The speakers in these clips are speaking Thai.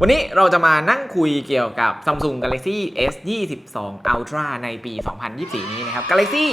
วันนี้เราจะมานั่งคุยเกี่ยวกับ Samsung Galaxy S 22 Ultra ในปี 2024 นี้นะครับ Galaxy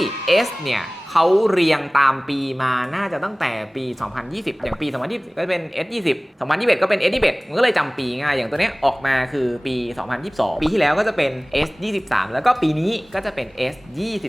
S เนี่ยเขาเรียงตามปีมาน่าจะตั้งแต่ปี 2020 อย่างปี 2020 ก็เป็น S 20 2021 ก็เป็น S 21มันก็เลยจำปีง่าย อย่างตัวนี้ออกมาคือปี 2022 ปีที่แล้วก็จะเป็น S 23แล้วก็ปีนี้ก็จะเป็น S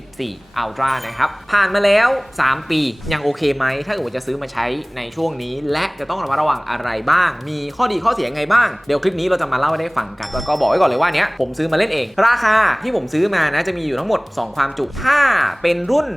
24 Ultra นะครับ ผ่านมาแล้ว 3 ปียังโอเคไหม ถ้าเกิดว่าจะซื้อมาใช้ในช่วงนี้ และจะต้องระมัดระวังอะไรบ้าง มีข้อดีข้อเสียงไงบ้าง เดี๋ยวคลิปนี้เราจะมาเล่าให้ได้ฟังกัน แล้วก็บอกไว้ก่อนเลยว่าเนี้ยผมซื้อมาเล่นเอง ราคาที่ผมซื้อมานะจะมีอยู่ทั้งหมด 2 ความจุถ้าเป็นรุ่น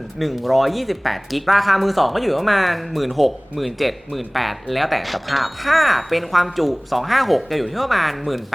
128กิกราคามือ2ก็อยู่ประมาณ 1 6 0 0 0 17 18แล้วแต่สภาพ ถ้าเป็นความจุ 256 จะอยู่ที่ประมาณ 1 8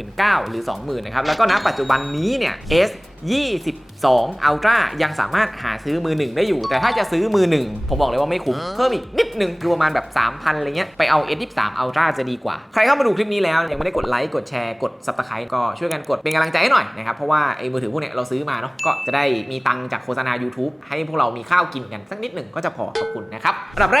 19หรือ 20,000นะครับแล้วก็ณปัจจุบันนี้เนี่ย S 22 Ultra ยังสามารถหาซื้อมือหนึ่งได้อยู่ แต่ถ้าจะซื้อมือหนึ่งผมบอกเลยว่าไม่คุ้ม เพิ่มอีกนิดนึงคือประมาณแบบ 3,000 อะไรเงี้ย ไปเอา S23 Ultra จะดีกว่า ใครเข้ามาดูคลิปนี้แล้ว ยังไม่ได้กดไลค์กดแชร์กด Subscribe ก็ช่วยกันกดเป็นกำลังใจให้หน่อยนะครับ เพราะว่าไอ้มือถือพวกเนี้ยเราซื้อมาเนาะก็จะได้มีตังค์จากโฆษณา YouTube ให้พวกเรามีข้าวกินกันสักนิดหนึ่งก็จะพอขอบคุณนะครับอันดับแร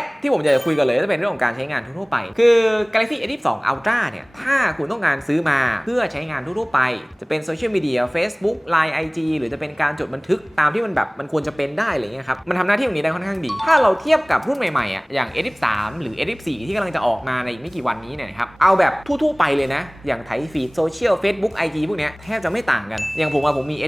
กที่ผมจะคุยกันเลยจะเป็นเรื่องของการใช้งานทั่วๆไป คือ Galaxy S22 Ultra เนี่ยถ้าคุณต้องการซื้อมาเพื่อใช้งานทั่วๆไป จะเป็นโซเชียลมีเดีย Facebook Line IG หรือจะเป็นการจดบันทึกตามที่มันแบบมันควรจะเป็นได้อะไรเงี้ยครับมันทำหน้าที่ตรงนี้ได้ค่อนข้างดี ถ้าเราเทียบกับรุ่นใหม่ๆอะอย่าง S23 หรือ S24 ที่กำลังจะออกมาในอีกไม่กี่วันนี้เนี่ยครับเอาแบบทั่วๆไปเลยนะ อย่างไถฟีดโซเชียล Facebook IG พวกเนี้ยแทบจะไม่ต่างกัน อย่างผมอะผมมี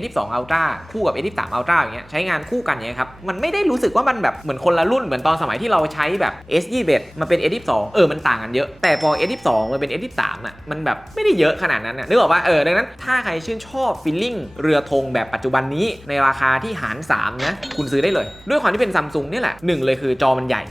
S22 Ultra คู่กับ S23 Ultra อย่างเงี้ยใช้งานคู่กันอย่างเงี้ยครับมันไม่ได้รู้สึกว่ามันแบบเหมือนคนละรุ่นเหมือนตอนสมัยที่เราใช้แบบ S21 มันเป็น S22 เออมันต่างกันเยอะ แต่พอ S22 มันเป็น S23 อะมันแบบไม่ได้เยอะขนาดนั้นน่ะนึกออกว่าเออดังนั้นถ้าใครชื่นชอบฟีลลิ่งเรือธงแบบปัจจุบันนี้ในราคาที่หาร 3 นะ คุณซื้อได้เลย ด้วยความที่เป็นซัมซุงนี่แหละหนึ่งเลยคือจอมันใหญ่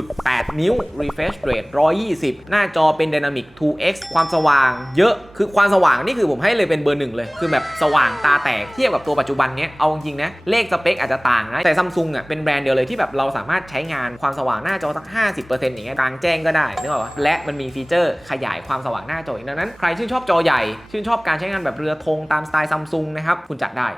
6.8 นิ้ว refresh rate 120 หน้าจอเป็น dynamic 2x ความสว่างเยอะคือความสว่างนี่คือผมให้เลยเป็นเบอร์หนึ่งเลย คือแบบสว่างตาแตกเทียบกับตัวปัจจุบันเนี้ยเอาจริงนะเลขสเปคอาจจะต่างนะแต่ซัมซุงอะเป็นแบรนด์เดียวเลยที่แบบเราสามารถใช้งานความสว่างหน้าจอสัก 50%อย่างเงี้ยกลางแจ้งก็ได้นึกออกปะและมันมีฟีเจอร์ขยายความสว่างหน้าจออีกดังนั้นใครชื่นชอบจอใหญ่ชื่นชอบการใช้งานแบบเรือธงตามสไตล์ซัมซุงนะครับคุณจัดได้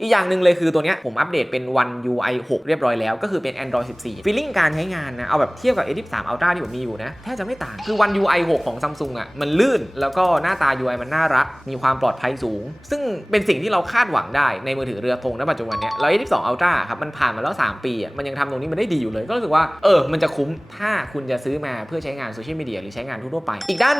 อีกอย่างหนึ่งเลยคือตัวเนี้ยผมอัปเดตเป็น One UI 6 เรียบร้อยแล้ว ก็คือเป็น Android 14ฟีลลิ่งการใช้งานนะ เอาแบบเทียบกับ S23 Ultra ที่ผมมีอยู่นะแทบจะไม่ต่าง คือ One UI 6 ของ Samsung อะมันลื่น แล้วก็หน้าตา UI มันน่ารัก มีความปลอดภัยสูง ซึ่งเป็นสิ่งที่เราคาดหวังได้ในมือถือเรือธงณปัจจุบันเนี้ยแล้ว S22 Ultra ครับมันผ่านมาแล้ว 3 ปีอะมันยังทำตรงนี้มันได้ดีอยู่เลย ก็รู้สึกว่าเออมันจะคุ้มถ้าคุณจะซื้อมาเพื่อใช้งานโซเชียลมีเดียหรือใช้งานทั่วไป อีกด้าน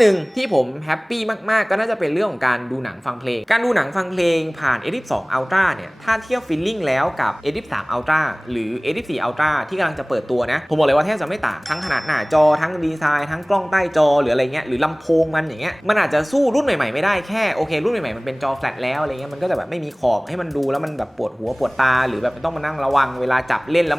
หนึ่งที่ผมแฮปปี้มากๆ ก็น่าจะเป็นเรื่องของการดูหนังฟังเพลง การดูหนังฟังเพลงผ่าน S22 Ultra เนี่ย ถ้าเทียบฟีลลิ่งแล้วกับ S23 Ultra หรือ S24 Ultra ที่กำลังจะเปิดตัวนะ ผมบอกเลยว่าแทบจะไม่ต่าง ทั้งขนาดหน้าจอ ทั้งดีไซน์ ทั้งกล้องใต้จอ หรืออะไรเงี้ย หรือลำโพงมันอย่างเงี้ย มันอาจจะสู้รุ่นใหม่ๆไม่ได้แค่โอเค รุ่นใหม่ๆมันเป็นจอแฟลชแล้วอะไรเงี้ย มันก็จะแบบไม่มีขอบให้มันดูแล้วมันแบบปวดหัวปวดตา หรือแบบต้องมานั่งระวังเวลาจับเล่นแล้ว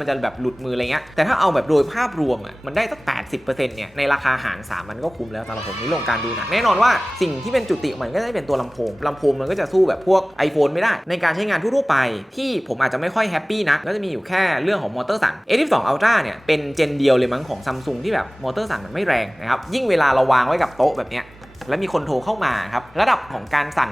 มันจะแบบหลุดมืออะไรเงี้ย แต่ถ้าเอาแบบโดยภาพรวมอะ มันได้สัก 80%เนี่ย ในราคาหาร3มันก็คุ้มแล้วสำหรับผมในเรื่องการดูหนังแน่นอนว่าสิ่งที่เป็นจุติมันก็จะเป็นตัวลำโพงลำโพงมันก็จะสู้แบบพวก iPhone ไม่ได้ในการใช้งานทั่วๆไปที่ผมอาจจะไม่ค่อยแฮปปี้นะก็จะมีอยู่แค่เรื่องของมอเตอร์สั่น A12 Ultra เนี่ยเป็นเจนเดียวเลยมั้งของซัมซุงที่แบบมอเตอร์สั่นมันไม่แรงนะครับยิ่งเวลาเราวางไว้กับโต๊ะแบบเนี้ยแล้วมีคนโทรเข้ามาครับระดับของการสั่น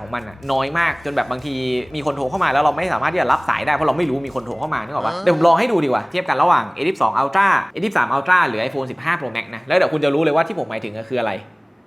ของมันอะน้อยมากจนแบบบางทีมีคนโทรเข้ามาแล้วเราไม่สามารถที่จะรับสายได้เพราะเราไม่รู้มีคนโทรเข้ามานึกออกปะเดี๋ยวผมลองให้ดูดีกว่าเทียบกันระหว่าง A12 Ultra A13 Ultra หรือ iPhone 15 Pro Max นะแล้วเดี๋ยวคุณจะรู้เลยว่าที่ผมหมายถึงก็คืออะไร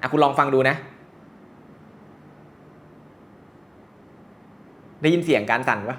อะคุณลองฟังดูนะ ได้ยินเสียงการสั่นปะ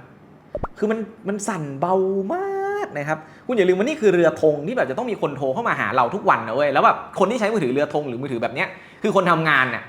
คือมันมันสั่นเบามากนะครับ คุณอย่าลืมว่านี่คือเรือธงที่แบบจะต้องมีคนโทรเข้ามาหาเราทุกวันนะเว้ย แล้วแบบคนที่ใช้มือถือเรือธงหรือมือถือแบบเนี้ยคือคนทำงานน่ะ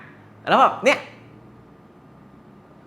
แล้วแบบเนี้ย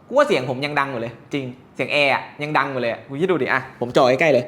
กูว่าเสียงผมยังดังอยู่เลย จริง เสียงแอร์อะยังดังอยู่เลยอะคุณคิดดูดิ อะ ผมจ่อใกล้ๆเลย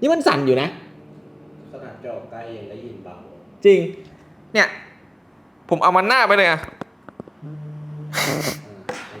นี่มันสั่นอยู่นะ ขนาดจอใกล้ยังได้ยินเบา จริง เนี่ย ผมเอามันหน้าไปเลยอะ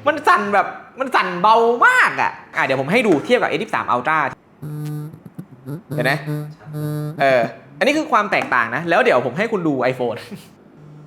มันสั่นแบบมันสั่นเบามากอะอะเดี๋ยวผมให้ดูเทียบกับ A13 Ultra เห็นไหมเออ อันนี้คือความแตกต่างนะ แล้วเดี๋ยวผมให้คุณดู iPhone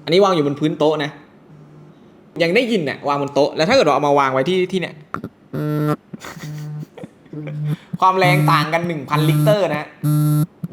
อันนี้วางอยู่บนพื้นโต๊ะนะ ยังได้ยินเนี่ยวางบนโต๊ะ แล้วถ้าเกิดเราเอามาวางไว้ที่ที่เนี่ยความแรงต่างกัน 1,000 ลิตรนะ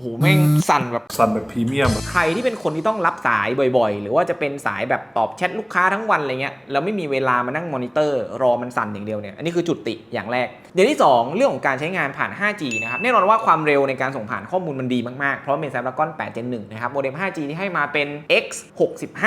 โอ้โหโอ้โหแม่งสั่นแบบสั่นแบบพรีเมียมอะใครที่เป็นคนที่ต้องรับสายบ่อยๆ หรือว่าจะเป็นสายแบบตอบแชทลูกค้าทั้งวันอะไรเงี้ยแล้วไม่มีเวลามานั่งมอนิเตอร์รอมันสั่นอย่างเดียวเนี่ยอันนี้คือจุดติอย่างแรกอย่างที่ 2 เรื่องของการใช้งานผ่าน 5G นะครับแน่นอนว่าความเร็วในการส่งผ่านข้อมูลมันดีมากๆ เพราะเป็น Snapdragon 8 Gen 1นะครับโมเด็ม 5G ที่ให้มาเป็น X65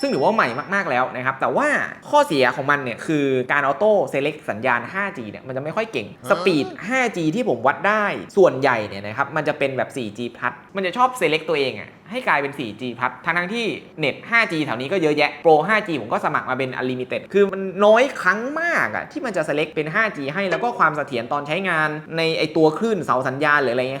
ซึ่งถือว่าใหม่มากๆแล้วนะครับแต่ว่าข้อเสียของมันเนี่ยคือการออโต้เซเล็กสัญญาณ 5G เนี่ยมันจะไม่ค่อยเก่งสปีด 5G ที่ผมวัดได้ส่วนใหญ่เนี่ยนะครับมันจะเป็นแบบ 4G Plus มันจะชอบเซเล็กตัวเองอะ ให้กลายเป็น 4G พัดทั้งทั้งที่เน็ต 5G แถวนี้ก็เยอะแยะ Pro 5G ผมก็สมัครมาเป็น Unlimited คือมันน้อยครั้งมากอะที่มันจะ select เป็น 5G ให้แล้วก็ความเสถียรตอนใช้งานในไอตัวคลื่นเสาสัญญาณหรืออะไรเงี้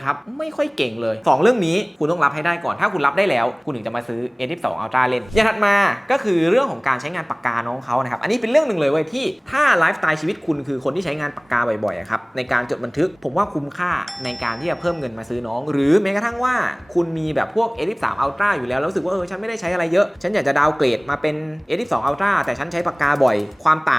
ยครับ ไม่ค่อยเก่งเลย 2 เรื่องนี้คุณต้องรับให้ได้ก่อน ถ้าคุณรับได้แล้ว คุณถึงจะมาซื้อ A12 Ultra เล่นอย่างถัดมาก็คือเรื่องของการใช้งานปากกาน้องเขานะครับ อันนี้เป็นเรื่องหนึ่งเลยเว้ยที่ถ้าไลฟ์สไตล์ชีวิตคุณคือคนที่ใช้งานปากกาบ่อยๆครับในการจดบันทึกผมว่าคุ้มค่าในการที่จะเพิ่มเงินมาซื้อน้อง หรือแม้กระทั่งว่าคุณมีแบบพวก A13 Ultra อยู่แล้วแล้วรู้สึกว่าเออฉันไม่ได้ใช้อะไรเยอะ ฉันอยากจะดาวเกรดมาเป็น A12 Ultra แต่ฉันใช้ปากกาบ่อย ความต่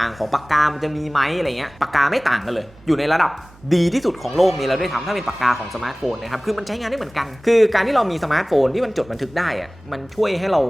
างของปากกามันจะมีไหมอะไรเงี้ยปากกาไม่ต่างกันเลย อยู่ในระดับดีที่สุดของโลกนี้แล้วด้ทำถ้าเป็นปากกาของสมาร์ทโฟนนะครับคือมันใช้งานได้เหมือนกัน คือการที่เรามีสมาร์ทโฟนที่มันจดบันทึกได้อะมันช่วยให้เรา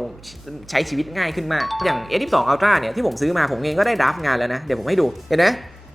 ใช้ชีวิตง่ายขึ้นมาก อย่าง A12 Ultra เนี่ยที่ผมซื้อมาผมเองก็ได้ดราฟต์งานแล้วนะเดี๋ยวผมให้ดูเห็นไหม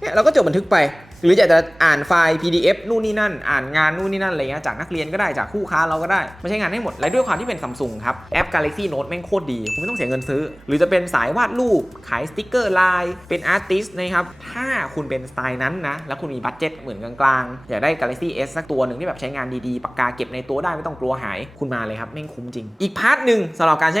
เนี่ยเราก็จดบันทึกไป หรืออยากจะอ่านไฟล์ PDF นู่นนี่นั่น อ่านงานนู่นนี่นั่นอะไรเงี้ยจากนักเรียนก็ได้จากคู่ค้าเราก็ได้มาใช้งานได้หมดและด้วยความที่เป็นซัมซุงครับแอป Galaxy Note แม่งโคตรดีคุณไม่ต้องเสียเงินซื้อ หรือจะเป็นสายวาดรูปขายสติกเกอร์ลน์เป็นอาร์ติสนะครับถ้าคุณเป็นสไตล์นั้นนะแล้วคุณมีบัตเจ็ตเหมือนกลางๆอยากได้ Galaxy S สักตัวหนึ่งที่แบบใช้งานดีๆปากกาเก็บในตัวได้ไม่ต้องกลัวหายคุณมาเลยครับแม่งคุ้มจริง อีกพาร์ทหนึ่งสำหรับการใช้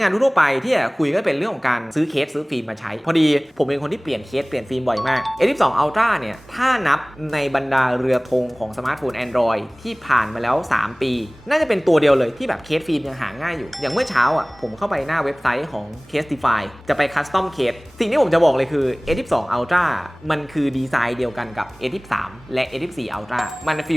งานทั่วไปที่จะคุยก็เป็นเรื่องของการซื้อเคสซื้อฟิล์มมาใช้ พอดีผมเป็นคนที่เปลี่ยนเคสเปลี่ยนฟิล์มบ่อยมาก A12 Ultra เนี่ยถ้านับในบรรดาเรือธงของสมาร์ทโฟน Android ที่ผ่านมาแล้ว 3 ปี น่าจะเป็นตัวเดียวเลยที่แบบเคสฟิล์มยังหาง่ายอยู่ อย่างเมื่อเช้าอะผมเข้าไปหน้าเว็บไซต์ของ Casetify จะไปคัสตอมเคสสิ่งที่ผมจะบอกเลยคือ A12 Ultra มันคือดีไซน์เดียวกันกับ A13 และ A14 Ultra มันฟี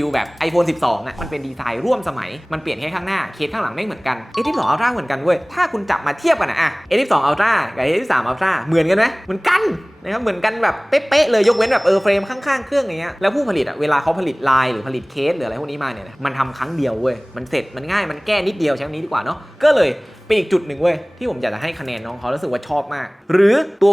ลแบบ iPhone 12อะมันเป็นดีไซน์ร่วมสมัย มันเปลี่ยนแค่ข้างหน้าเคสข้างหลังไม่เหมือนกัน A12 Ultra เหมือนกันเว้ยถ้าคุณจับมาเทียบกันนะอะ A12 Ultra กับ A13 Ultra เหมือนกันไหมเหมือนกัน นะครับเหมือนกันแบบเป๊ะๆเลยยกเว้นแบบเออเฟรมข้างๆเครื่องอย่างเงี้ยแล้วผู้ผลิตอะเวลาเขาผลิตลายหรือผลิตเคสหรืออะไรพวกนี้มาเนี่ยมันทำครั้งเดียวเว้ยมันเสร็จมันง่ายมันแก้นิดเดียวใช้คำนี้ดีกว่าเนาะก็เลย เป็นอีกจุดหนึ่งเว้ยที่ผมอยากจะให้คะแนนน้องเขารู้สึกว่าชอบมาก หรือตัว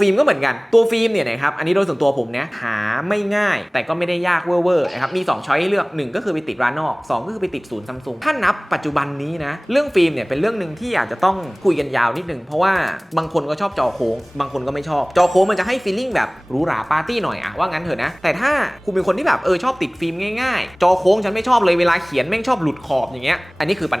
ฟิล์มก็เหมือนกันตัวฟิล์มเนี่ยนะครับอันนี้โดยส่วนตัวผมเนี่ยหาไม่ง่าย แต่ก็ไม่ได้ยากเวอร์ๆนะครับมี2ช้อยให้เลือกหนึ่งก็คือไปติดร้านนอกสองก็คือไปติดศูนย์ซัมซุงถ้านับปัจจุบันนี้นะเรื่องฟิล์มเนี่ยเป็นเรื่องหนึ่งที่อาจจะต้องคุยกันยาวนิดนึงเพราะว่าบางคนก็ชอบจอโค้งบางคนก็ไม่ชอบ จอโค้งมันจะให้ฟีลลิ่งแบบหรูหราปาร์ตี้หน่อยอะว่างั้นเถอะนะ แต่ถ้าคุณเป็นคนที่แบบเออชอบติดฟิล์มง่ายๆ จอโค้งฉันไม่ชอบเลยเวลาเขียนแม่งชอบหลุดขอบอย่างเงี้ยอันนี้คือปัญ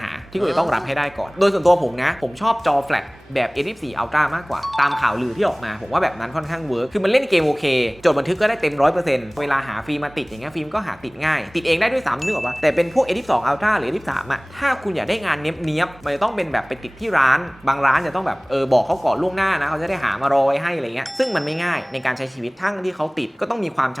หาที่คุณจะต้องรับให้ได้ก่อน โดยส่วนตัวผมนะผมชอบจอแฟลช แบบ A14 Ultra มากกว่า ตามข่าวลือที่ออกมา ผมว่าแบบนั้นค่อนข้างเวิร์คคือมันเล่นเกมโอเค จดบันทึกก็ได้เต็ม 100%เวลาหาฟิล์มมาติดอย่างเงี้ยฟิล์มก็หาติดง่าย ติดเองได้ด้วยซ้ำนึกออกปะแต่เป็นพวก A12 Ultra หรือ A13 อะถ้าคุณอยากได้งานเนี้ยบๆมันจะต้องเป็นแบบไปติดที่ร้าน บางร้านจะต้องแบบเออบอกเขาก่อนล่วงหน้านะเขาจะได้หามารอไว้ให้อะไรเงี้ยซึ่งมันไม่ง่ายในการใช้ชีวิตทั้งที่เขาติดก็ต้องมีความช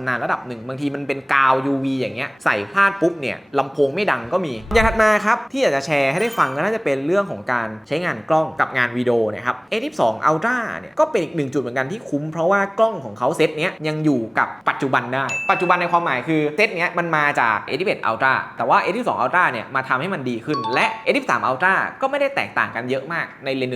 ำนาญระดับหนึ่งบางทีมันเป็นกาว UV อย่างเงี้ยใส่พลาดปุ๊บเนี่ยลำโพงไม่ดังก็มีอย่างถัดมาครับที่อยากจะแชร์ให้ได้ฟังก็น่าจะเป็นเรื่องของการใช้งานกล้องกับงานวิดโอนะครับ A12 Ultra เนี่ยก็เป็นอีกหนึ่งจุดเหมือนกันที่คุ้มเพราะว่ากล้องของเขาเซตเนี้ยยังอยู่กับปัจจุบันได้ ปัจจุบันในความหมายคือเซตเนี้ยมันมาจาก A11 Ultra แต่ว่า A12 Ultra เนี่ยมาทำให้มันดีขึ้น และ A13 Ultra ก็ไม่ได้แตกต่างกันเยอะมากในเลนส์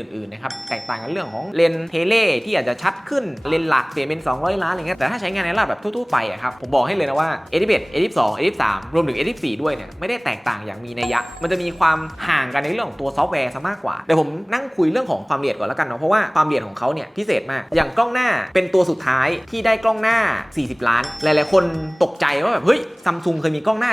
อื่นๆนะครับแตกต่างกันเรื่องของเลนส์เทเลที่อาจจะชัดขึ้นเลนส์หลักเปลี่ยนเป็น 200 ล้านอะไรเงี้ยแต่ถ้าใช้งานในระดับแบบทั่วๆไปอะครับผมบอกให้เลยนะว่า A11 A12 A13 รวมถึง A14 ด้วยเนี่ยไม่ได้แตกต่างอย่างมีนัยยะ มันจะมีความห่างกันในเรื่องของตัวซอฟต์แวร์ซะมากกว่าเดี๋ยวผมนั่งคุยเรื่องของความละเอียดก่อนแล้วกันเนาะเพราะว่าความละเอียดของเขาเนี่ยพิเศษมาก อย่างกล้องหน้าเป็นตัวสุดท้ายที่ได้กล้องหน้า 40 ล้าน หลาย ๆ คนตกใจว่าแบบเฮ้ยซัมซุงเคยมีกล้องหน้า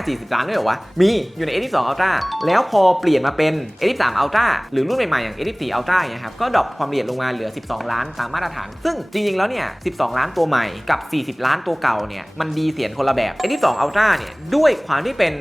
40 ล้านด้วยเหรอวะ มีอยู่ใน A12 Ultra แล้วพอเปลี่ยนมาเป็น A13 Ultra หรือรุ่นใหม่ ๆ อย่าง A14 Ultra เนี่ยครับก็ดรอปความละเอียดลงมาเหลือ 12 ล้านตามมาตรฐาน ซึ่งจริง ๆ แล้วเนี่ย 12 ล้านตัวใหม่กับ 40 ล้านตัวเก่าเนี่ยมันดีเสียนคนละแบบ A12 Ultra เนี่ยด้วยความที่เป็น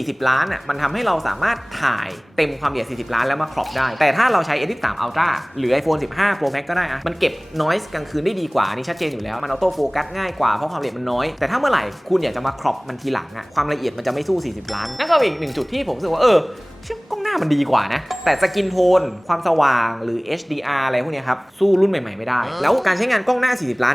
40 ล้านอะมันทำให้เราสามารถถ่ายเต็มความละเอียด 40 ล้านแล้วมาครอปได้ แต่ถ้าเราใช้ A13 Ultra หรือ iPhone 15 Pro Max ก็ได้อะมันเก็บ noise กลางคืนได้ดีกว่าอันนี่ชัดเจนอยู่แล้ว มันออโต้โฟกัสง่ายกว่า เพราะความละเอียดมันน้อย แต่ถ้าเมื่อไหร่คุณอยากจะมาครอปมันทีหลังอะความละเอียดมันจะไม่สู้ 40 ล้าน นั่นก็เป็นอีกหนึ่งจุดที่ผมรู้สึกว่าเออเชื่อกล้องหน้ามันดีกว่านะ แต่สกินโทน ความสว่างหรือ HDR อะไรพวกเนี้ยครับ สู้รุ่นใหม่ๆไม่ได้ แล้วการใช้งานกล้องหน้า 40 ล้าน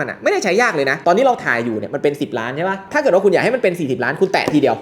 มันอะไม่ได้ใช้ยากเลยนะ ตอนที่เราถ่ายอยู่เนี่ยมันเป็น 10 ล้านใช่ปะถ้าเกิดว่าคุณอยากให้มันเป็น 40 ล้านคุณแตะทีเดียว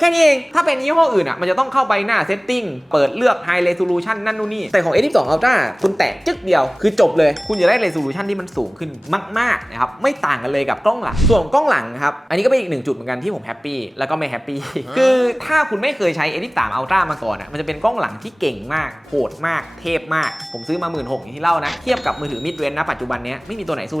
แค่นี้เองถ้าเป็นยี่ห้ออื่นอะมันจะต้องเข้าไปหน้า setting เปิดเลือก high resolution นั่นนู่นนี่ แต่ของ A12 Ultra คุณแตะจึ๊กเดียว คือจบเลย คุณจะได้ resolution ที่มันสูงขึ้นมากๆนะครับไม่ต่างกันเลยกับกล้องหลัง ส่วนกล้องหลังครับอันนี้ก็เป็นอีกหนึ่งจุดเหมือนกันที่ผมแฮปปี้แล้วก็ไม่แฮปปี้คือถ้าคุณไม่เคยใช้ A13 Ultra มาก่อนอะมันจะเป็นกล้องหลังที่เก่งมากโหดมากเทพมาก ผมซื้อมา1 6ื่นอย่างที่เล่านะเทียบกับมือถือ mid range นะปัจจุบันเนี้ยไม่มีตัวไหนสู้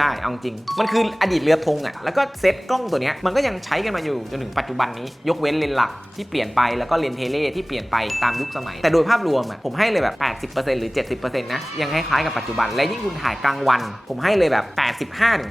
ได้เอาจริงมันคืออดีตเรือธงอะแล้วก็เซตกล้องตัวเนี้ยมันก็ยังใช้กันมาอยู่จนถึงปัจจุบันนี้ยกเว้นเลนส์หลักที่เปลี่ยนไปแล้วก็เลนเทเล่ที่เปลี่ยนไปตามยุคสมัย แต่โดยภาพรวมอะผมให้เลยแบบ 80%หรือ 70%นะยังคล้ายๆกับปัจจุบัน และยิ่งคุณถ่ายกลางวัน ผมให้เลยแบบ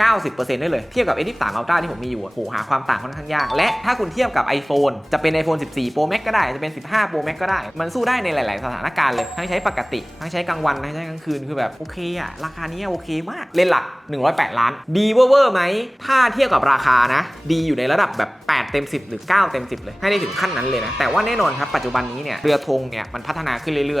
85-90%ได้เลย เทียบกับ A13 Ultra ที่ผมมีอยู่โหหาความต่างค่อนข้างยาก และถ้าคุณเทียบกับ iPhone จะเป็น iPhone 14 Pro Max ก็ได้จะเป็น 15 Pro Max ก็ได้ มันสู้ได้ในหลาย ๆ สถานการณ์เลยทั้งใช้ปกติทั้งใช้กลางวันทั้งใช้กลางคืนคือแบบโอเคอะราคานี้โอเคมากเลนหลัก 108 ล้าน ดีเวอร์เวอร์ไหมถ้าเทียบกับราคานะ ดีอยู่ในระดับแบบ 8 เต็ม 10 หรือ 9 เต็ม 10 เลยให้ได้ถึงขั้นนั้นเลยนะ แต่ว่าแน่นอนครับ ปัจจุบันนี้เนี่ยเรือธงเนี่ยมันพัฒนาขึ้นเรื่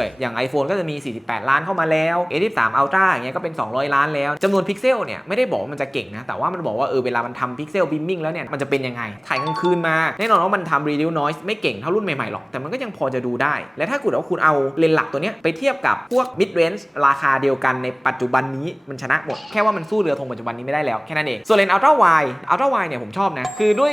อยๆ อย่าง iPhone ก็จะมี 48 ล้านเข้ามาแล้ว A13 Ultra อย่างเงี้ยก็เป็น 200 ล้านแล้วจำนวนพิกเซลเนี่ยไม่ได้บอกว่ามันจะเก่งนะ แต่ว่ามันบอกว่าเออเวลามันทำพิกเซลบิมมิ่งแล้วเนี่ยมันจะเป็นยังไง ถ่ายกลางคืนมา แน่นอนว่ามันทำ reduce noise ไม่เก่งเท่ารุ่นใหม่ๆหรอก แต่มันก็ยังพอจะดูได้ และถ้าคุณเอาคุณเอาเลนส์หลักตัวเนี้ยไปเทียบกับพวก mid range ราคาเดียวกันในปัจจุบันนี้มันชนะหมดแค่ว่ามันสู้เรือธงปัจจุบันนี้ไม่ได้แล้วแค่นั้นเองส่วนเลนส์ ultra wide ultra wide เนี่ยผมชอบนะคือด้วย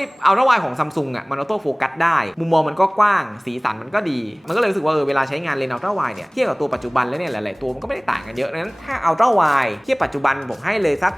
ultra wide ของ Samsung อะมันออโต้โฟกัสได้มุมมองมันก็กว้าง สีสันมันก็ดี มันก็เลยรู้สึกว่าเออเวลาใช้งานเลนส์ ultra wide เนี่ยเทียบกับตัวปัจจุบันแล้วเนี่ยหลายๆตัวมันก็ไม่ได้ต่างกันเยอะดังนั้นถ้า ultra wide เทียบปัจจุบันผมให้เลยสัก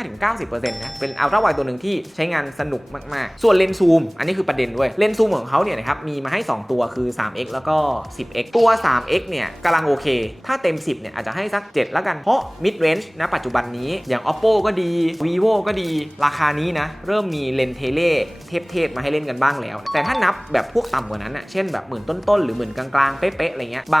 85-90%นะเป็น ultra wide ตัวหนึ่งที่ใช้งานสนุกมากๆ ส่วนเลนส์ซูม อันนี้คือประเด็นด้วยเลนส์ซูมของเขาเนี่ยนะครับมีมาให้ 2 ตัวคือ 3x แล้วก็ 10x ตัว 3x เนี่ยกำลังโอเค ถ้าเต็ม 10เนี่ยอาจจะให้สัก 7 แล้วกันเพราะ mid range นะปัจจุบันนี้อย่าง oppo ก็ดี vivo ก็ดีราคานี้นะเริ่มมีเลนเทเลเทพๆมาให้เล่นกันบ้างแล้ว แต่ถ้านับแบบพวกต่ำกว่านั้นอะเช่นแบบหมื่นต้นๆหรือหมื่นกลางๆเป๊ะๆอะไรเงี้ยบา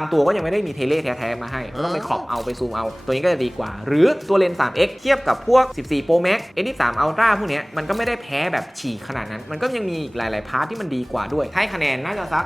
งตัวก็ยังไม่ได้มีเทเลแท้ๆมาให้ก็ต้องไปครอปเอาไปซูมเอาตัวนี้ก็จะดีกว่า หรือตัวเลนส์ 3x เทียบกับพวก 14 pro max A13 ultra พวกเนี้ยมันก็ไม่ได้แพ้แบบฉีกขนาดนั้น มันก็ยังมีอีกหลาย ๆ พาร์ทที่มันดีกว่าด้วยให้คะแนนน่าจะสัก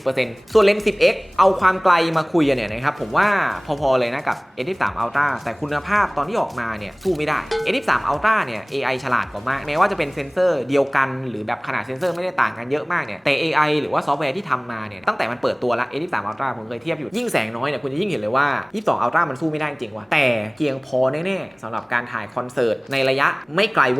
80%ส่วนเลนส์ 10x เอาความไกลมาคุยกันเนี่ยนะครับผมว่าพอ ๆ เลยนะกับ A13 ultra แต่คุณภาพตอนที่ออกมาเนี่ยสู้ไม่ได้ A13 ultra เนี่ย AI ฉลาดกว่ามากแม้ว่าจะเป็นเซนเซอร์เดียวกันหรือแบบขนาดเซนเซอร์ไม่ได้ต่างกันเยอะมากเนี่ยแต่ AI หรือว่าซอฟต์แวร์ที่ทำมาเนี่ยตั้งแต่มันเปิดตัวแล้ว A13 ultra ผมเคยเทียบอยู่ ยิ่งแสงน้อยเนี่ยคุณจะยิ่งเห็นเลยว่า 22 ultra มันสู้ไม่ได้จริงว่ะแต่เพียงพอแน่ๆสำหรับการถ่ายคอนเสิร์ตในระยะไม่ไกลเ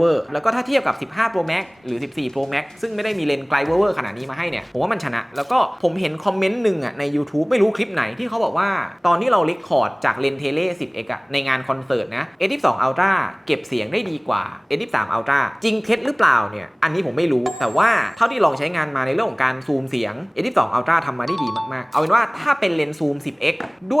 วอร์แล้วก็ถ้าเทียบกับ 15 Pro Max หรือ 14 Pro Max ซึ่งไม่ได้มีเลนส์ไกลเวอร์ขนาดนี้มาให้เนี่ยผมว่ามันชนะ แล้วก็ผมเห็นคอมเมนต์หนึ่งอะใน YouTube ไม่รู้คลิปไหนที่เขาบอกว่า ตอนที่เราเลคคอร์ดจากเลนเทเล 10x อะในงานคอนเสิร์ตนะ A12 Ultra เก็บเสียงได้ดีกว่า A13 Ultra จริงเท็จหรือเปล่าเนี่ยอันนี้ผมไม่รู้แต่ว่าเท่าที่ลองใช้งานมาในเรื่องของการซูมเสียง A12 Ultra ทำมาได้ดีมากๆ เอาเป็นว่าถ้าเป็นเลนส์ซูม 10x ด้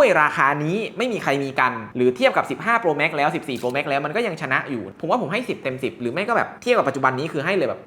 วยราคานี้ไม่มีใครมีกัน หรือเทียบกับ 15 Pro Max แล้ว 14 Pro Max แล้วมันก็ยังชนะอยู่ ผมว่าผมให้ 10 เต็ม 10 หรือไม่ก็แบบเทียบกับปัจจุบันนี้คือให้เลยแบบ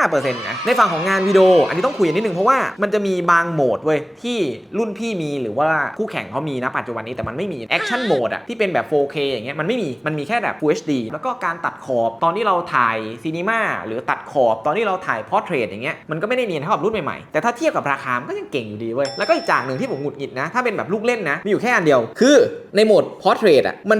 95%นะในฝั่งของงานวิดีโอ อันนี้ต้องคุยนนิดนึงเพราะว่ามันจะมีบางโหมดเว้ยที่รุ่นพี่มีหรือว่าคู่แข่งเขามีนะปัจจุบันนี้แต่มันไม่มีแอคชั่นโหมดอะที่เป็นแบบ 4K อย่างเงี้ยมันไม่มีมันมีแค่แบบ Full HD แล้วก็การตัดขอบตอนที่เราถ่ายซีนีมาหรือตัดขอบตอนที่เราถ่ายพอร์เทรตอย่างเงี้ยมันก็ไม่ได้เนียนเท่ากับรุ่นใหม่ๆ แต่ถ้าเทียบกับราคา มันก็ยังเก่งอยู่ดีเว้ย แล้วก็อีกจากหนึ่งที่ผมหงุดหงิดนะ ถ้าเป็นแบบลูกเล่นนะ มีอยู่แค่อันเดียว คือในโหมดพอร์เทรตอะมัน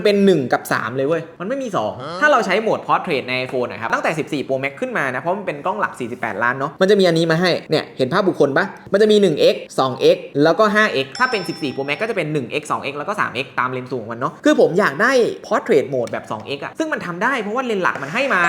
เป็น 1 กับ 3 เลยเว้ย มันไม่มี 2 ถ้าเราใช้โหมดพอร์เทรตใน iPhone นะครับ ตั้งแต่ 14 Pro Max ขึ้นมานะ เพราะมันเป็นกล้องหลัก 48 ล้านเนาะ มันจะมีอันนี้มาให้ เนี่ย เห็นภาพบุคคลปะมันจะมี 1x 2x แล้วก็ 5x ถ้าเป็น 14 Pro Max ก็จะเป็น 1x 2x แล้วก็ 3x ตามเลนส์สูงของมันเนาะ คือผมอยากได้ Portrait Mode แบบ 2x อะซึ่งมันทำได้เพราะว่าเลนส์หลักมันให้มา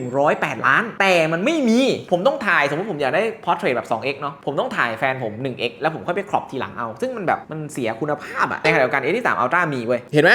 108 ล้าน แต่มันไม่มี ผมต้องถ่ายสมมติผมอยากได้พอร์เทรตแบบ 2x เนาะผมต้องถ่ายแฟนผม 1x แล้วผมค่อยไปครอปทีหลังเอา ซึ่งมันแบบมันเสียคุณภาพอะในขณะเดียวกัน A3 Ultra มีเว้ย เห็นไหม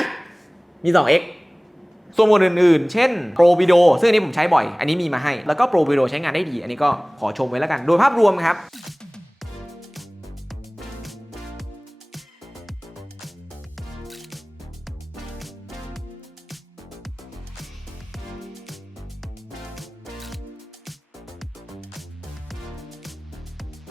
มี 2x ส่วนโหมดอื่นๆ เช่น Pro Video ซึ่งอันนี้ผมใช้บ่อย อันนี้มีมาให้ แล้วก็ Pro Video ใช้งานได้ดี อันนี้ก็ขอชมไว้แล้วกัน โดยภาพรวมครับ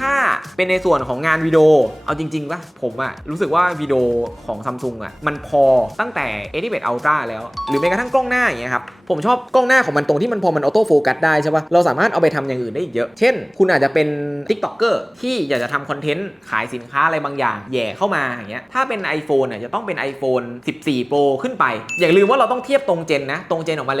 ถ้าเป็นในส่วนของงานวิดีโอ เอาจริงๆป่ะผมอะรู้สึกว่าวิดีโอของซัมซุงอะมันพอตั้งแต่ A11 Ultra แล้ว หรือแม้กระทั่งกล้องหน้าอย่างเงี้ยครับ ผมชอบกล้องหน้าของมันตรงที่มันพอมันออโต้โฟกัสได้ใช่ปะเราสามารถเอาไปทำอย่างอื่นได้อีกเยอะ เช่น คุณอาจจะเป็น TikToker ที่อยากจะทำคอนเทนต์ขายสินค้าอะไรบางอย่างแย่เข้ามาอย่างเงี้ยถ้าเป็น iPhone อะจะต้องเป็น iPhone 14 Pro ขึ้นไป อย่าลืมว่าเราต้องเทียบตรงเจนนะ ตรงเจนของมันเ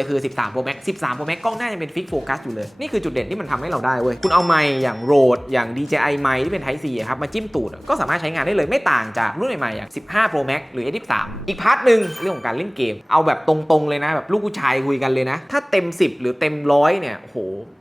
ลยคือ 13 Pro Max 13 Pro Max กล้องหน้ายังเป็นฟิกโฟกัสอยู่เลย นี่คือจุดเด่นที่มันทำให้เราได้เว้ย คุณเอาไมค์อย่าง Rode อย่าง DJI ไมค์ที่เป็น Type C ครับ มาจิ้มตูด ก็สามารถใช้งานได้เลยไม่ต่างจากรุ่นใหม่ๆอย่าง 15 Pro Max หรือ S23 อีกพาร์ทหนึ่งเรื่องของการเล่นเกม เอาแบบตรงๆเลยนะแบบลูกผู้ชายคุยกันเลยนะ ถ้าเต็ม 10 หรือเต็มร้อยเนี่ยโห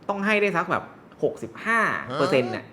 ต้องให้ได้สักแบบ 65เปอร์เซ็นต์น่ะ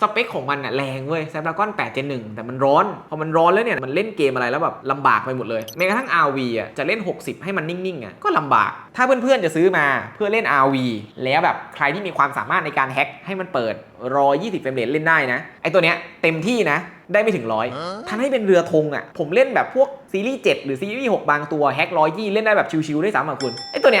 สเปคของมันอะแรงเว้ย Snapdragon 8 Gen 1แต่มันร้อน พอมันร้อนแล้วเนี่ย มันเล่นเกมอะไรแล้วแบบลำบากไปหมดเลยแม้กระทั่ง RV อะจะเล่น 60 ให้มันนิ่งๆอะก็ลำบาก ถ้าเพื่อนๆจะซื้อมาเพื่อเล่น RV แล้วแบบใครที่มีความสามารถในการแฮ็กให้มันเปิด120เฟรมเรทเล่นได้นะ ไอตัวเนี้ยเต็มที่นะ ได้ไม่ถึงร้อยทำให้เป็นเรือธงอะ ผมเล่นแบบพวกซีรีส์7หรือซีรีส์6บางตัวแฮ็กร้อยยี่เล่นได้แบบชิวๆได้วยซ้ำอะคุณไอตัวเนี้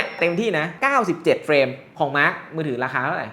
ยเต็มที่นะ 97 เฟรมของมาร์คมือถือราคาเท่าไหร่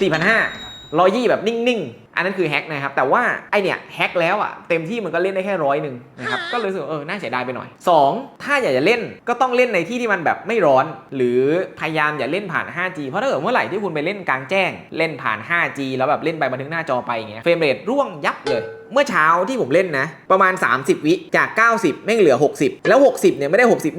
สี่พันห้า4,500ร้อยยี่แบบนิ่งๆ อันนั้นคือแฮกนะครับ แต่ว่าไอเนี่ยแฮกแล้วอะเต็มที่มันก็เล่นได้แค่ร้อยหนึ่งนะครับก็เลยรู้สึกว่าเออน่าเสียดายไปหน่อย 2 ถ้าอยากจะเล่นก็ต้องเล่นในที่ที่มันแบบไม่ร้อน หรือพยายามอย่าเล่นผ่าน 5G เพราะถ้าเกิดเมื่อไหร่ที่คุณไปเล่นกลางแจ้ง เล่นผ่าน 5G แล้วแบบเล่นไปบันทึกหน้าจอไปอย่างเงี้ยเฟรมเรทร่วงยับเลย เมื่อเช้าที่ผมเล่นนะ ประมาณ 30 วิจาก 90 แม่งเหลือ 60 แล้ว 60เนี่ยไม่ได้ 60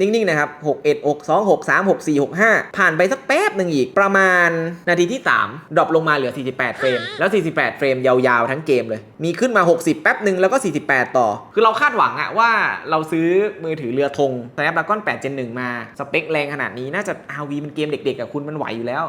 นิ่ง ๆ นะครับ 61 62 63 64 65 ผ่านไปสักแป๊บหนึ่งอีก ประมาณนาทีที่ 3ดรอปลงมาเหลือ 48 เฟรม แล้ว 48 เฟรมยาวๆ ทั้งเกมเลย มีขึ้นมา 60 แป๊บหนึ่งแล้วก็ 48 ต่อ คือเราคาดหวังอะว่าเราซื้อมือถือเรือธง Snapdragon 8 Gen 1 มาสเปคแรงขนาดนี้น่าจะ RV มันเกมเด็กๆกับคุณมันไหวอยู่แล้ว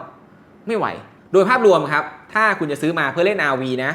ไม่ไหว โดยภาพรวมครับ ถ้าคุณจะซื้อมาเพื่อเล่น RV นะ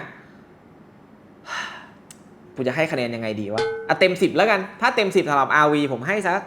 กูจะให้คะแนนยังไงดีวะอะเต็ม 10 แล้วกัน ถ้าเต็ม 10สำหรับ RV ผมให้สัก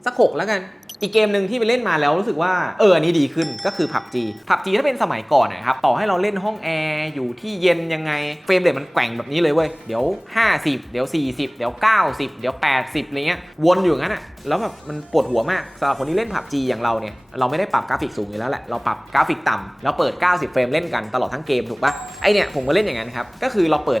สักหกแล้วกัน อีกเกมหนึ่งที่ไปเล่นมาแล้วรู้สึกว่าเอออันนี้ดีขึ้นก็คือ PUBG PUBG ถ้าเป็นสมัยก่อนนะครับต่อให้เราเล่นห้องแอร์อยู่ที่เย็นยังไงเฟรมเรทมันแกว่งแบบนี้เลยเว้ยเดี๋ยว 50 เดี๋ยว 40 เดี๋ยว 90 เดี๋ยว 80อะไรเงี้ยวนอยู่งั้นอะแล้วแบบมันปวดหัวมากสำหรับคนที่เล่น PUBG อย่างเราเนี่ยเราไม่ได้ปรับกราฟิกสูงอยู่แล้วแหละเราปรับกราฟิกต่ำแล้วเปิด 90 เฟรมเล่นกันตลอดทั้งเกมถูกปะไอเนี่ยผมก็เล่นอย่างนั้นครับก็คือเราเปิด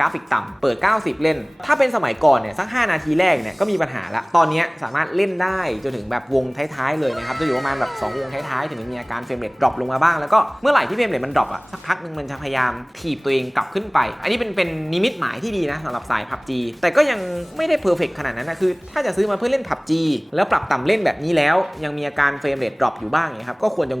กราฟิกต่ำเปิด 90 เล่น ถ้าเป็นสมัยก่อนเนี่ยสัก 5 นาทีแรกเนี่ยก็มีปัญหาละตอนนี้สามารถเล่นได้จนถึงแบบวงท้ายๆเลยนะครับจะอยู่ประมาณแบบ2วงท้ายๆถึงมีอาการเฟรมเรทดรอปลงมาบ้างแล้วก็เมื่อไหร่ที่เฟรมเรทมันดรอปอะสักพักหนึ่งมันจะพยายามถีบตัวเองกลับขึ้นไป อันนี้เป็นเป็นนิมิตหมายที่ดีนะสำหรับสาย PUBG แต่ก็ยังไม่ได้เพอร์เฟกขนาดนั้นนะคือ ถ้าจะซื้อมาเพื่อเล่น PUBG แล้วปรับต่ำเล่นแบบนี้แล้ว ยังมีอาการเฟรมเรทดรอปอยู่บ้างเนี่ยครับก็ควรจะห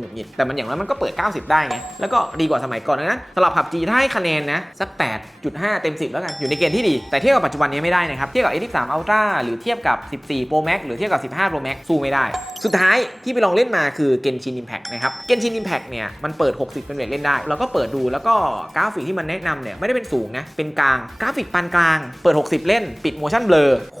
งุดหงิดแต่มันอย่างน้อยมันก็เปิด 90 ได้ไงแล้วก็ดีกว่าสมัยก่อนนะสำหรับ PUBG ถ้าให้คะแนนนะสัก 8.5 เต็ม 10 แล้วกันอยู่ในเกณฑ์ที่ดี แต่เทียบกับปัจจุบันนี้ไม่ได้นะครับเทียบกับ A13 Ultra หรือเทียบกับ 14 Pro Max หรือเทียบกับ 15 Pro Max สู้ไม่ได้สุดท้ายที่ไปลองเล่นมาคือ Genshin Impact นะครับ Genshin Impact เนี่ยมันเปิด 60เป็นเรทเล่นได้ เราก็เปิดดูแล้วก็กราฟิกที่มันแนะนำเนี่ยไม่ได้เป็นสูงนะ เป็นกลางกราฟิกปานกลาง เปิด 60 เล่น ปิด motion blur โค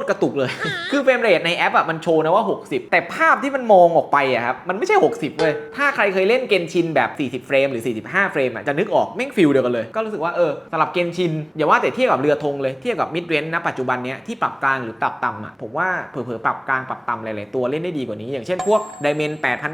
ตรกระตุกเลย คือเฟรมเรทในแอปอะมันโชว์นะว่า 60 แต่ภาพที่มันมองออกไปอะครับมันไม่ใช่ 60เลยถ้าใครเคยเล่นเกนชินแบบ 40 เฟรมหรือ 45 เฟรมอะจะนึกออกแม่งฟิลเดียวกันเลย ก็รู้สึกว่าเออสำหรับเกนชินอย่าว่าแต่เทียบกับเรือธงเลยเทียบกับมิดเรนนะปัจจุบันเนี้ยที่ปรับกลางหรือปรับต่ำอะผมว่าเผลอๆปรับกลางปรับต่ำหลายๆตัวเล่นได้ดีกว่านี้อย่างเช่นพวกไดเมน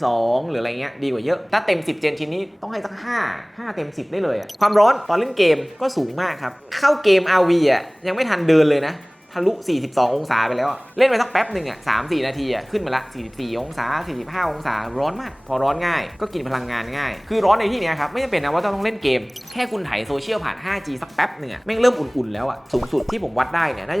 8,200 หรืออะไรเงี้ยดีกว่าเยอะ ถ้าเต็ม 10 เจนชินนี้ต้องให้สัก 5 5 เต็ม 10 ได้เลยอะความร้อนตอนเล่นเกมก็สูงมากครับ เข้าเกม RV อะยังไม่ทันเดินเลยนะ ทะลุ 42 องศาไปแล้วอะเล่นไปสักแป๊บหนึ่งอะ3-4นาทีอะขึ้นมาละ 44 องศา 45 องศา ร้อนมาก พอร้อนง่าย ก็กินพลังงานง่าย คือร้อนในที่นี้ครับ ไม่จำเป็นนะว่าต้องเล่นเกม แค่คุณไถโซเชียลผ่าน 5G สักแป๊บหนึ่งอะแม่งเริ่มอุ่นๆแล้วอะสูงสุดที่ผมวัดได้เนี่ยน่าจ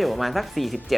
ะอยู่ประมาณสัก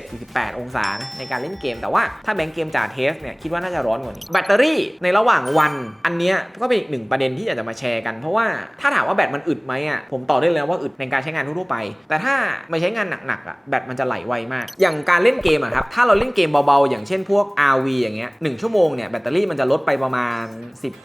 47-48 องศานะในการเล่นเกม แต่ว่าถ้าแบงค์เกมจ่าเทสเนี่ยคิดว่าน่าจะร้อนกว่านี้แบตเตอรี่ในระหว่างวันอันเนี้ยก็เป็นอีกหนึ่งประเด็นที่อยากจะมาแชร์กันเพราะว่าถ้าถามว่าแบตมันอึดไหมอะผมตอบได้เลยว่าอึดในการใช้งานทั่วไป แต่ถ้ามาใช้งานหนักๆอะแบตมันจะไหลไวมาก อย่างการเล่นเกมอะครับถ้าเราเล่นเกมเบาๆ อย่างเช่นพวก RV อย่างเงี้ย1ชั่วโมงเนี่ยแบตเตอรี่มันจะลดไปประมาณ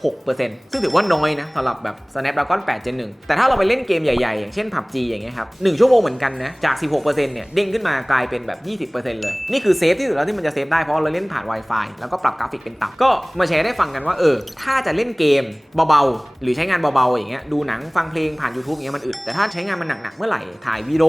16%ซึ่งถือว่าน้อยนะสำหรับแบบ Snapdragon 8 Gen 1แต่ถ้าเราไปเล่นเกมใหญ่ๆ อย่างเช่น PUBG อย่างเงี้ยครับ1ชั่วโมงเหมือนกันนะจาก 16%เนี่ยเด้งขึ้นมากลายเป็นแบบ 20%เลยนี่คือเซฟที่สุดแล้วที่มันจะเซฟได้เพราะเราเล่นผ่าน Wi-Fi แล้วก็ปรับกราฟิกเป็นต่ำก็มาแชร์ได้ฟังกันว่าเออถ้าจะเล่นเกมเบาๆ หรือใช้งานเบาๆอย่างเงี้ยดูหนังฟังเพลงผ่าน YouTube อย่างเงี้ยมันอึดแต่ถ้าใช้งานมันหนักๆเมื่อไหร่ถ่ายวิดีโอ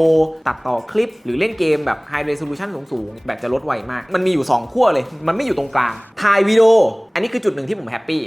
ตัดต่อคลิป หรือเล่นเกมแบบ High Resolution สูงๆ แบตจะลดไวมาก มันมีอยู่ 2 ขั้วเลย มันไม่อยู่ตรงกลาง ถ่ายวิดีโอ อันนี้คือจุดหนึ่งที่ผมแฮปปี้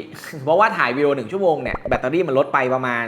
เพราะว่าถ่ายวิดีโอ 1 ชั่วโมงเนี่ย แบตเตอรี่มันลดไปประมาณ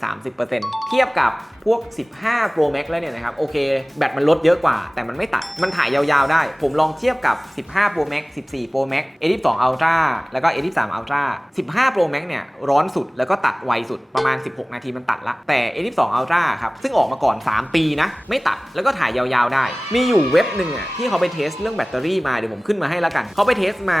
30%เทียบกับพวก 15 Pro Max แล้วเนี่ยนะครับ โอเค แบตมันลดเยอะกว่า แต่มันไม่ตัด มันถ่ายยาวๆได้ ผมลองเทียบกับ 15 Pro Max 14 Pro Max A22 Ultra แล้วก็ A23 Ultra 15 Pro Max เนี่ยร้อนสุดแล้วก็ตัดไวสุดประมาณ 16 นาทีมันตัดละแต่ A22 Ultra ครับซึ่งออกมาก่อน 3 ปีนะไม่ตัดแล้วก็ถ่ายยาวๆได้ มีอยู่เว็บหนึ่งอะที่เขาไปเทสเรื่องแบตเตอรี่มาเดี๋ยวผมขึ้นมาให้แล้วกัน เขาไปเทสมา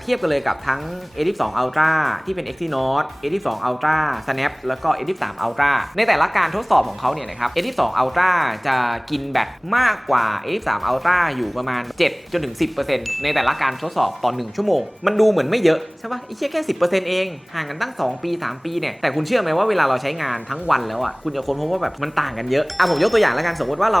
เทียบกันเลยกับทั้ง A22 Ultra ที่เป็น Exynos A22 Ultra Snap แล้วก็ A23 Ultra ในแต่ละการทดสอบของเขาเนี่ยนะครับ A22 Ultra จะกินแบตมากกว่า A23 Ultra อยู่ประมาณ 7 จนถึง 10%ในแต่ละการทดสอบต่อ1ชั่วโมง มันดูเหมือนไม่เยอะใช่ปะไอ้เชี่ยแค่ 10%เองห่างกันตั้ง 2 ปี 3 ปีเนี่ยแต่คุณเชื่อไหมว่าเวลาเราใช้งานทั้งวันแล้วอะคุณจะค้นพบว่าแบบมันต่างกันเยอะอะผมยกตัวอย่างแล้วกันสมมติว่าเร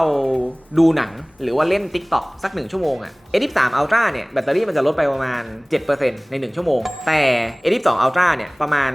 าดูหนังหรือว่าเล่น TikTok สัก 1 ชั่วโมงอะ่ะ A23 Ultra เนี่ยแบตเตอรี่มันจะลดไปประมาณ 7%ใน 1 ชั่วโมง แต่ A22 Ultra เนี่ยประมาณ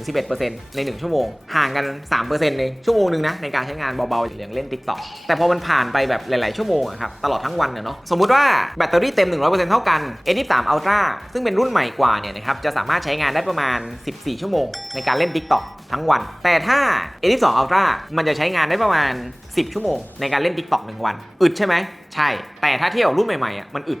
10-11%ใน 1 ชั่วโมง ห่างกัน 3%ในชั่วโมงหนึงนะในการใช้งานเบาๆอย่างเล่น TikTok แต่พอมันผ่านไปแบบหลาย ๆ ชั่วโมงอะครับตลอดทั้งวันเนี่ยเนาะสมมุติว่าแบตเตอรี่เต็ม 100%เท่ากัน A23 Ultra ซึ่งเป็นรุ่นใหม่กว่าเนี่ยนะครับจะสามารถใช้งานได้ประมาณ 14 ชั่วโมง ในการเล่น TikTok ทั้งวัน แต่ถ้า A22 Ultra มันจะใช้งานได้ประมาณ 10 ชั่วโมง ในการเล่น TikTok 1 วัน อึดใช่ไหม ใช่ แต่ถ้าเทียบกับรุ่นใหม่ๆอะมันอึด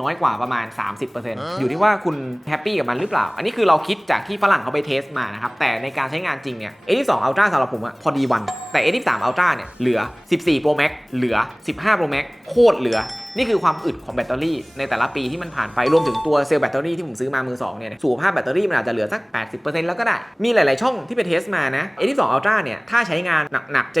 น้อยกว่าประมาณ 30%อยู่ที่ว่าคุณแฮปปี้กับมันหรือเปล่า อันนี้คือเราคิดจากที่ฝรั่งเขาไปเทสมานะครับ แต่ในการใช้งานจริงเนี่ย A22 Ultra สำหรับผมอะพอดีวัน แต่ A23 Ultra เนี่ยเหลือ 14 Pro Max เหลือ 15 Pro Max โคตรเหลือ นี่คือความอึดของแบตเตอรี่ในแต่ละปีที่มันผ่านไปรวมถึงตัวเซลล์แบตเตอรี่ที่ผมซื้อมามือสองเนี่ยสุขภาพแบตเตอรี่มันอาจจะเหลือสัก 80%แล้วก็ได้ มีหลาย ๆ ช่องที่ไปเทสมานะ A22 Ultra เนี่ยถ้าใช้งานหนัก ๆ จะ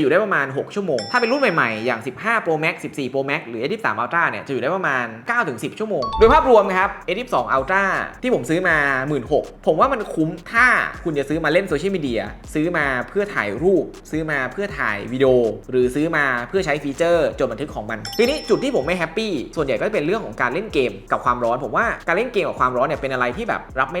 อยู่ได้ประมาณ 6 ชั่วโมง ถ้าเป็นรุ่นใหม่ ๆ อย่าง 15 Pro Max 14 Pro Max หรือ A23 Ultra เนี่ยจะอยู่ได้ประมาณ 9-10 ชั่วโมง โดยภาพรวมครับ A22 Ultra ที่ผมซื้อมา 16,000ผมว่ามันคุ้มถ้าคุณจะซื้อมาเล่นโซเชียลมีเดียซื้อมาเพื่อถ่ายรูป ซื้อมาเพื่อถ่ายวิดีโอ หรือซื้อมาเพื่อใช้ฟีเจอร์จดบันทึกของมันทีนี้จุดที่ผมไม่แฮปปีส่วนใหญ่ก็จะเป็นเรื่องของการเล่นเกมกับความร้อน ผมว่าการเล่นเกมกับความร้อนเนี่ยเป็นอะไรที่แบบรับไม่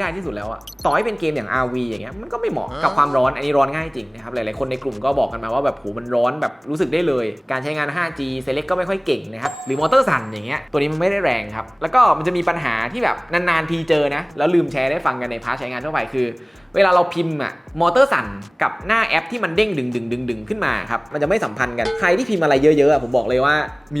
ได้ที่สุดแล้วอะต่อให้เป็นเกมอย่าง RV อย่างเงี้ยมันก็ไม่เหมาะกับความร้อนอันนี้ร้อนง่ายจริงนะครับหลายๆคนในกลุ่มก็บอกกันมาว่าแบบโหมันร้อนแบบรู้สึกได้เลย การใช้งาน 5G เซเล็กก็ไม่ค่อยเก่งนะครับหรือมอเตอร์สั่นอย่างเงี้ยตัวนี้มันไม่ได้แรงครับแล้วก็มันจะมีปัญหาที่แบบนานๆทีเจอนะแล้วลืมแชร์ได้ฟังกันในพาร์ทใช้งานทั่วไปคือ เวลาเราพิมพ์อะมอเตอร์สั่นกับหน้าแอปที่มันเด้งดึงดึงดึงดึงขึ้นมาครับมันจะไม่สัมพันธ์กันใครที่พิมพ์อะไรเยอะๆอะผมบอกเลยว่ามี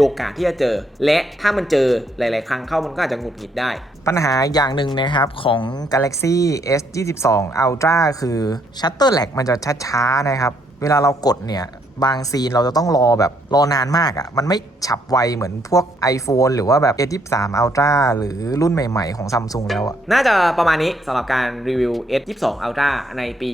โอกาสที่จะเจอ และถ้ามันเจอหลาย ๆ ครั้งเข้ามันก็อาจจะหงุดหงิดได้ ปัญหาอย่างหนึ่งนะครับของ Galaxy S 22 Ultra คือ Shutter Lag มันจะช้าๆนะครับเวลาเรากดเนี่ย บางซีนเราจะต้องรอแบบรอนานมากอะ่ะ มันไม่ฉับไวเหมือนพวก iPhone หรือว่าแบบ S23 Ultra หรือรุ่นใหม่ ๆ ของ Samsung แล้วอะ่ะ น่าจะประมาณนี้สำหรับการรีวิว S22 Ultra ในปี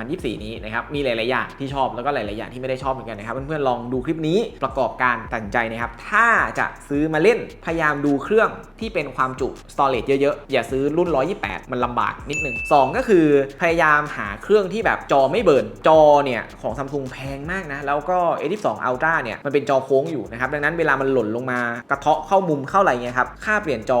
2024 นี้นะครับ มีหลาย ๆ อย่างที่ชอบแล้วก็หลาย ๆ อย่างที่ไม่ได้ชอบเหมือนกันนะครับ เพื่อน ๆ ลองดูคลิปนี้ประกอบการตัดสินใจนะครับ ถ้าจะซื้อมาเล่นพยายามดูเครื่องที่เป็นความจุ storage เยอะ ๆ อย่าซื้อรุ่น 128 มันลำบากนิดนึงสองก็คือพยายามหาเครื่องที่แบบจอไม่เบิร์นจอเนี่ยของ Samsung แพงมากนะแล้วก็ A22 Ultra เนี่ยมันเป็นจอโค้งอยู่นะครับดังนั้นเวลามันหล่นลงมากระเทาะเข้ามุมเข้าอะไรเงี้ยครับค่าเปลี่ยนจอ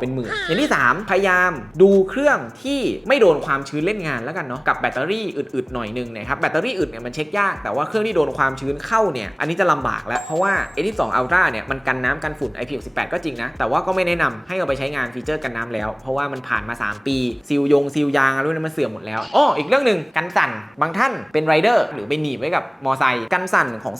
เป็นหมื่นอย่างที่ 3 พยายามดูเครื่องที่ไม่โดนความชื้นเล่นงานแล้วกันเนาะกับแบตเตอรี่อึดๆหน่อยนึงนะครับแบตเตอรี่อึดเนี่ยมันเช็คยากแต่ว่าเครื่องที่โดนความชื้นเข้าเนี่ยอันนี้จะลำบากแล้วเพราะว่า A22 Ultra เนี่ยมันกันน้ำกันฝุ่น IP68 ก็จริงนะแต่ว่าก็ไม่แนะนำให้เอาไปใช้งานฟีเจอร์กันน้ำแล้ว เพราะว่ามันผ่านมา 3 ปีซีลยงซีลยางอะไรพวกนั้นมันเสื่อมหมดแล้วอ้ออีกเรื่องหนึ่งกันสั่นบางท่านเป็นไรเดอร์หรือไปหนีบไว้กับมอไซค์กันสั่นของ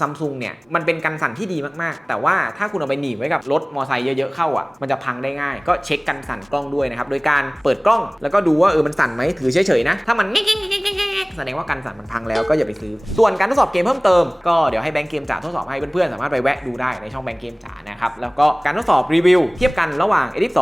ซัมซุงเนี่ยมันเป็นกันสั่นที่ดีมากๆ แต่ว่าถ้าคุณเอาไปหนีบไว้กับรถมอไซค์เยอะๆเข้าอะมันจะพังได้ง่าย ก็เช็คกันสั่นกล้องด้วยนะครับโดยการเปิดกล้องแล้วก็ดูว่าเออมันสั่นไหมถือเฉยๆนะถ้ามัน แสดงว่ากันสั่นมันพังแล้วก็อย่าไปซื้อ ส่วนการทดสอบเกมเพิ่มเติมก็เดี๋ยวให้แบงค์เกมจ๋าทดสอบให้เพื่อนๆสามารถไปแวะดูได้ในช่องแบงค์เกมจ๋านะครับแล้วก็การทดสอบรีวิวเทียบกันระหว่าง A22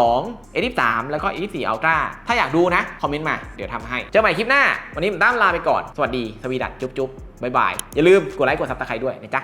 A23 แล้วก็ A24 Ultra ถ้าอยากดูนะคอมเมนต์มาเดี๋ยวทำให้เจอใหม่คลิปหน้า วันนี้ผมตั้มลาไปก่อนสวัสดีสวีดัตจุ๊บๆบ๊ายบายอย่าลืมกดไลค์กดซับสไครต์ด้วยนะจ๊ะ